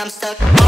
I'm stuck.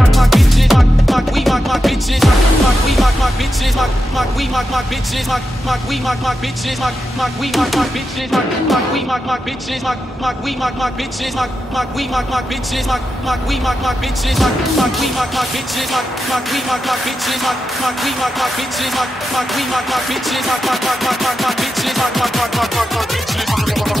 My my my bitches, my my we my my bitches, my my we my my bitches, my my we my my bitches, my my we my my bitches, my my we my my bitches, my my we my my bitches, my my my my my my bitches, my my my my my my bitches, my my my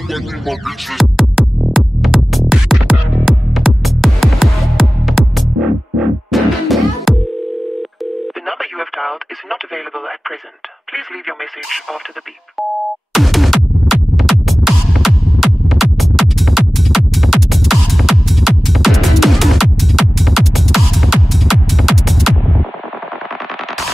my my bitches. The number you have dialed is not available at present. Please leave your message after the beep.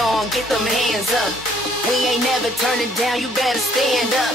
on, get them hands up. We ain't never turning down, you better stand up.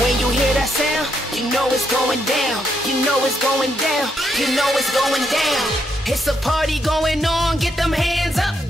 When you hear that sound, you know it's going down. You know it's going down. You know it's going down. It's a party going on, get them hands up.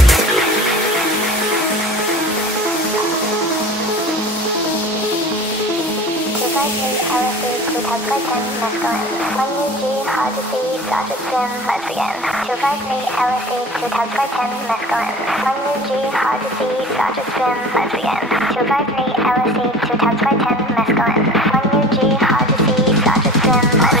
Dr. Tim Lexigan, Giovanni LSD 2010 Mescaline, Manu G Hardesy Dr. Tim Lexigan, Giovanni LSD 2010 Mescaline, Manu G Hardesy Dr. Tim Lexigan.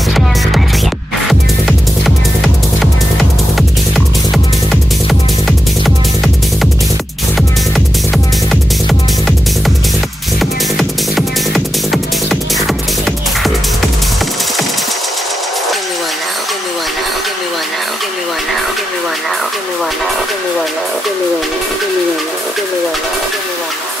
give me one now, give me one now, give me one now, give me one now, give me one now, give me one now.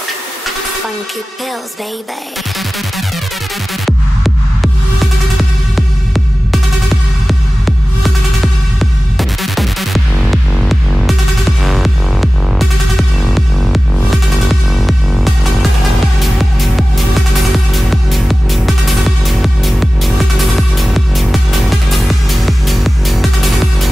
Funky pills, baby.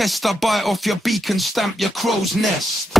Test I bite off your beak and stamp your crow's nest.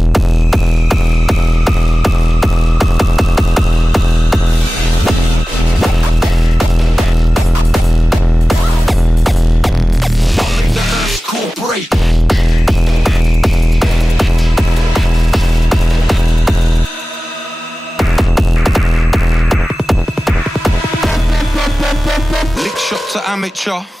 Amateur.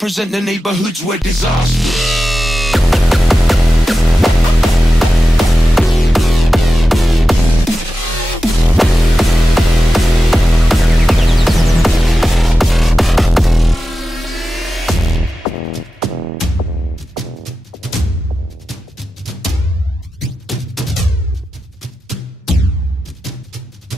Represent the neighborhoods where disaster.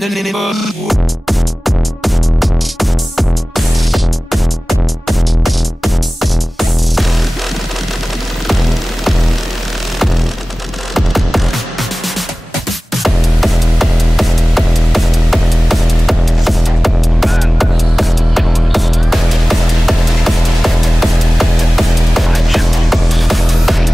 the name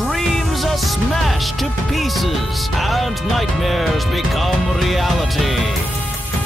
dreams are smashed to pieces and nightmares become reality.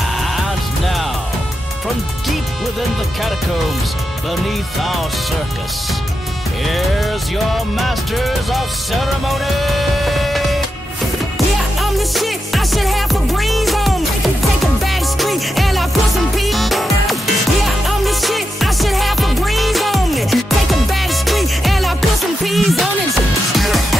And now, from deep within the catacombs beneath our circus, here's your masters of ceremony. Yeah, I'm the shit.